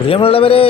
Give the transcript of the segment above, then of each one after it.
പ്രിയമുള്ളവരെ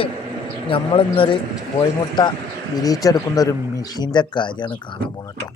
നമ്മളിന്നൊരു കോഴിമുട്ട വിരിയിച്ചെടുക്കുന്ന ഒരു മെഷീന്റെ കാര്യമാണ് കാണാൻ പോകുന്നത് കേട്ടോ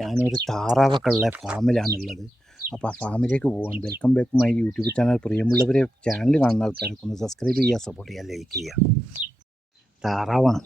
ഞാനൊരു താറാവൊക്കെ ഉള്ള ഫാമിലാണുള്ളത്. അപ്പോൾ ആ ഫാമിലേക്ക് പോവാണ്. Welcome back my YouTube channel. പ്രിയമുള്ളവരെ ചാനൽ കാണുന്ന ആൾക്കാർക്ക് ഒന്ന് സബ്സ്ക്രൈബ് ചെയ്യുക സപ്പോർട്ട് ചെയ്യുക ലൈക്ക് ചെയ്യുക. താറാവാണ്.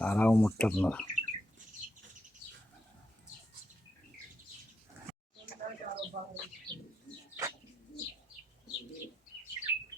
താറാവ് മുട്ടിടുന്നത്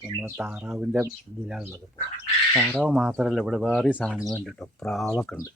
നമ്മളെ താറാവിന്റെ ഇതിലാണുള്ളത്. താറാവ് മാത്രമല്ല ഇവിടെ വേറെ സാധനങ്ങളുണ്ട് കേട്ടോ. പ്രാവൊക്കെ ഉണ്ട്.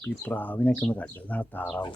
ഈ പ്രാവിനൊക്കെ ഒന്ന് കണ്ടു ഇതാണ് താറാവ്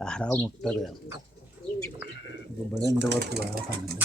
താറാവ് മുട്ടതാണ് ഇവിടെ ഉണ്ട് കുറച്ച് വേറെ സാധനങ്ങൾ.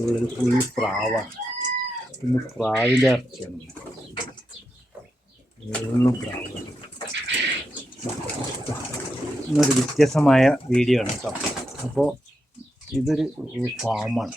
ഇവിടെ ഫുൾ പ്രാവാണ്. പിന്നെ പ്രാവിന്റെ ഇറച്ചിയാണ്. പ്രാവാണ് ഇന്നൊരു വ്യത്യസ്തമായ വീഡിയോ ആണ് കേട്ടോ അപ്പോൾ ഇതൊരു ഫാമാണ്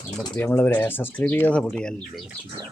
നമ്മുടെ പ്രിയമുള്ളവരെ സബ്സ്ക്രൈബ് ചെയ്യുക സപ്പോർട്ട് ചെയ്യാൻ ലൈക്ക് ചെയ്യുക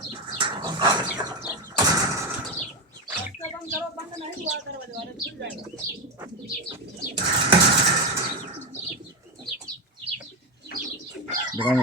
ഇവിടെയാണ്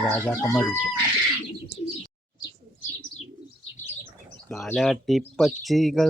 കാലാട്ടിപ്പച്ചികൾ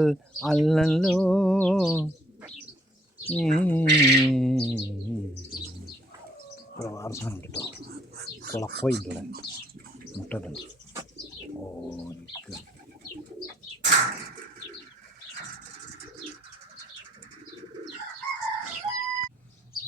അല്ലല്ലോ. പ്രവാസനം കേട്ടോ. കുളപ്പോയില്ല മുട്ടുണ്ട് ഓ നിൽക്കുക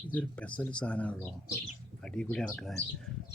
ഇതൊരു പെസൽ സാധനമാണല്ലോ. അടി കൂടി നടക്കുന്നത്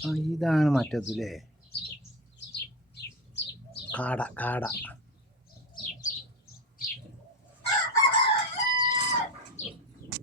ആ ഇതാണ് മറ്റത്തിലെ കാട കാട.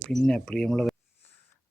പിന്നെ പ്രിയമുള്ളവർ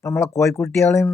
നമ്മളെ കോഴിക്കുട്ടികളെയും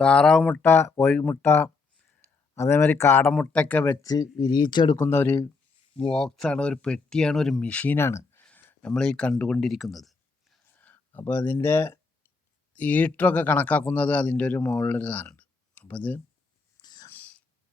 താറാവ് മുട്ട കോഴിമുട്ട അതേമാതിരി കാടമുട്ടയൊക്കെ വെച്ച് വിരിയിച്ചെടുക്കുന്ന ഒരു ബോക്സാണ് ഒരു പെട്ടിയാണ് ഒരു മെഷീനാണ് നമ്മൾ ഈ കണ്ടുകൊണ്ടിരിക്കുന്നത്. അപ്പോൾ അതിന്റെ ഈട്ടറൊക്കെ കണക്കാക്കുന്നത് അതിന്റെ ഒരു മുകളിലൊരു സാധനമുണ്ട്. അപ്പോൾ അത്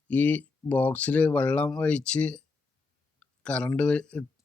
ഈ ബോക്സിൽ വെള്ളം ഒഴിച്ച് കറണ്ട്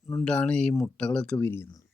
കൊണ്ടാണ് ഈ മുട്ടകളൊക്കെ വിരിയുന്നത്.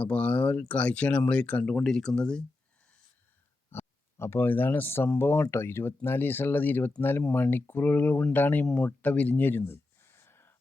അപ്പോൾ ആ ഒരു കാഴ്ചയാണ് നമ്മൾ കണ്ടുകൊണ്ടിരിക്കുന്നത്. അപ്പോൾ ഇതാണ് സംഭവം കേട്ടോ. ഇരുപത്തിനാല് ദിവസമുള്ളത് ഇരുപത്തിനാല് മണിക്കൂറുകൾ കൊണ്ടാണ് ഈ മുട്ട വിരിഞ്ഞു വരുന്നത്.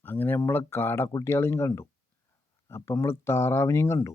അങ്ങനെ നമ്മൾ കാടക്കുട്ടികളെയും കണ്ടു. അപ്പം നമ്മൾ താറാവിനെയും കണ്ടു.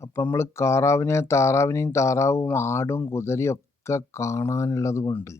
അപ്പം നമ്മൾ കാറാവിനെ താറാവിനെയും താറാവും ആടും കുതിരയും ഒക്കെ കാണാനുള്ളത് കൊണ്ട്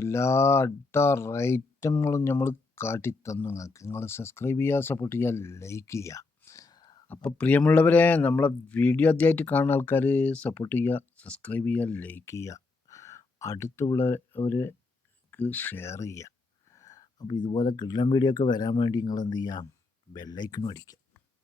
എല്ലാ അഡ റൈറ്റങ്ങളും നമ്മൾ കാട്ടിത്തന്നു നിങ്ങൾക്ക്. നിങ്ങൾ സബ്സ്ക്രൈബ് ചെയ്യുക സപ്പോർട്ട് ചെയ്യുക ലൈക്ക് ചെയ്യുക. അപ്പോൾ പ്രിയമുള്ളവരെ നമ്മളെ വീഡിയോ ആദ്യമായിട്ട് കാണുന്ന ആൾക്കാർ സപ്പോർട്ട് ചെയ്യുക സബ്സ്ക്രൈബ് ചെയ്യുക ലൈക്ക് ചെയ്യുക. അടുത്തുള്ളവർക്ക് ഷെയർ ചെയ്യുക. അപ്പോൾ ഇതുപോലെ കിടലം വീഡിയോ ഒക്കെ വരാൻ വേണ്ടി നിങ്ങൾ എന്ത് ചെയ്യാം ബെല്ലൈക്കനും അടിക്കുക.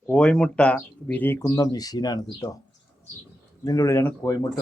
കോയിമുട്ട വിരിയിക്കുന്ന മെഷീനാണ് കേട്ടോ ഇതിന്റെ ഉള്ളിലാണ് കോയിമുട്ട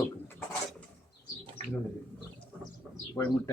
കോഴിമുട്ട.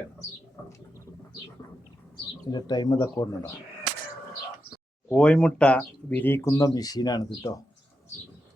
ഇതിന്റെ ടൈം ഇതൊക്കെ കൊണ്ടുണ്ടോ കോഴിമുട്ട വിരിയിക്കുന്ന മെഷീനാണ് കേട്ടോ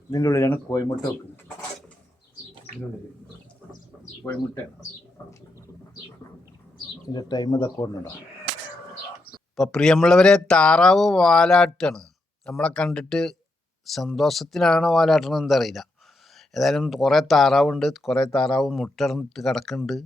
ഇതിന്റെ ഉള്ളിലാണ് കോഴിമുട്ട വെക്കുന്നത്. ഇതിനുള്ളിൽ കോഴിമുട്ട. ഇതിന്റെ ടൈം ഇതൊക്കെ കൊണ്ടുണ്ടോ. അപ്പോൾ പ്രിയമുള്ളവരെ താറാവ് വാലാട്ടാണ്. നമ്മളെ കണ്ടിട്ട് സന്തോഷത്തിനാണോ വാലാട്ടണം എന്തറിയില്ല ഏതായാലും കുറേ താറാവുണ്ട് കുറേ താറാവ് മുട്ടറിഞ്ഞിട്ട് കിടക്കുന്നുണ്ട്.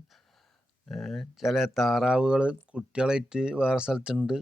ചില താറാവുകൾ കുട്ടികളായിട്ട് വേറെ സ്ഥലത്തുണ്ട്.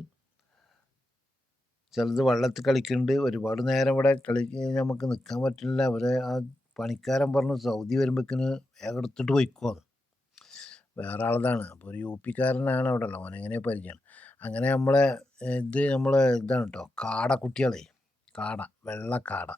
ചിലത് വെള്ളത്തിൽ കളിക്കുന്നുണ്ട് ഒരുപാട് നേരം ഇവിടെ കളി നമുക്ക് നിൽക്കാൻ പറ്റില്ല. അവരെ ആ പണിക്കാരൻ പറഞ്ഞു സൗദി വരുമ്പോഴേക്കിന് വേഗം എടുത്തിട്ട് പോയിക്കോന്ന് വേറെ ആളതാണ് അപ്പോൾ ഒരു യു പിക്കാരനാണ് അവിടെ ഉള്ളത് അവനെങ്ങനെ പരിചയമാണ്? അങ്ങനെ നമ്മളെ ഇത് നമ്മളെ ഇതാണ് കേട്ടോ കാട കുട്ടികളെ. കാട. വെള്ളക്കാട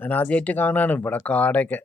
ഞാൻ ആദ്യമായിട്ട് കാണുകയാണ് ഇവിടെ കാടയൊക്കെ.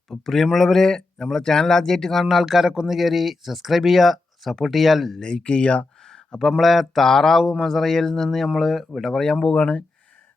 അപ്പോൾ പ്രിയമുള്ളവരെ നമ്മളെ ചാനൽ ആദ്യമായിട്ട് കാണുന്ന ആൾക്കാരൊക്കെ ഒന്ന് കയറി സബ്സ്ക്രൈബ് ചെയ്യുക സപ്പോർട്ട് ചെയ്യുക ലൈക്ക് ചെയ്യുക. അപ്പോൾ നമ്മളെ താറാവ് മസറയിൽ നിന്ന് നമ്മൾ വിട പറയാൻ പോവുകയാണ്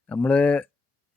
നമ്മൾ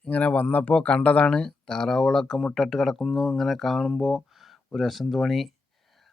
ഇങ്ങനെ വന്നപ്പോൾ കണ്ടതാണ്. താറാവുകളൊക്കെ മുട്ടിട്ട് കിടക്കുന്നു. ഇങ്ങനെ കാണുമ്പോൾ ഒരു രസം തോണി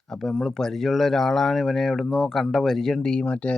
അപ്പോൾ നമ്മൾ പരിചയമുള്ള ഒരാളാണ് ഇവനെ എവിടുന്നോ കണ്ട പരിചയമുണ്ട്. ഈ മറ്റേ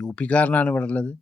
യു പിക്കാരനാണ് ഇവിടെ ഉള്ളത്.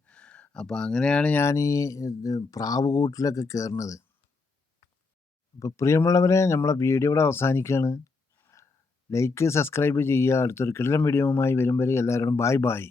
അപ്പോൾ അങ്ങനെയാണ് ഞാൻ ഈ പ്രാവ് കൂട്ടിലൊക്കെ കയറുന്നത് അപ്പോൾ പ്രിയമുള്ളവരെ നമ്മളെ വീഡിയോ ഇവിടെ അവസാനിക്കുകയാണ് ലൈക്ക് സബ്സ്ക്രൈബ് ചെയ്യുക. അടുത്തൊരു കിടലം വീഡിയോവുമായി വരും വരെ എല്ലാവരോടും ബായ് ബായ്